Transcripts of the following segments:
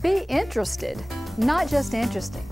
Be interested, not just interesting.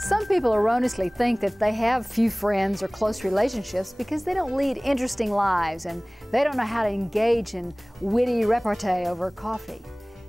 Some people erroneously think that they have few friends or close relationships because they don't lead interesting lives and they don't know how to engage in witty repartee over coffee.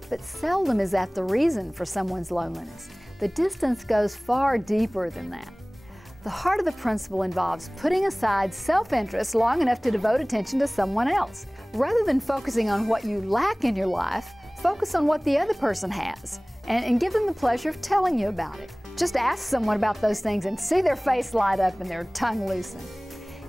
But seldom is that the reason for someone's loneliness. The distance goes far deeper than that. The heart of the principle involves putting aside self interest long enough to devote attention to someone else. Rather than focusing on what you lack in your life, focus on what the other person has and, and, give them the pleasure of telling you about it. Just ask someone about those things and see their face light up and their tongue loosen.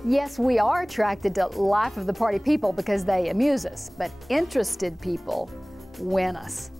Yes, we are attracted to life of the party people because they amuse us, but interested people win us.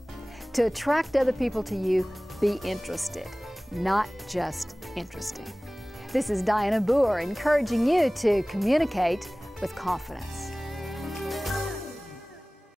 To attract other people to you, be interested, not just interesting. This is Dianna Booher encouraging you to communicate with confidence.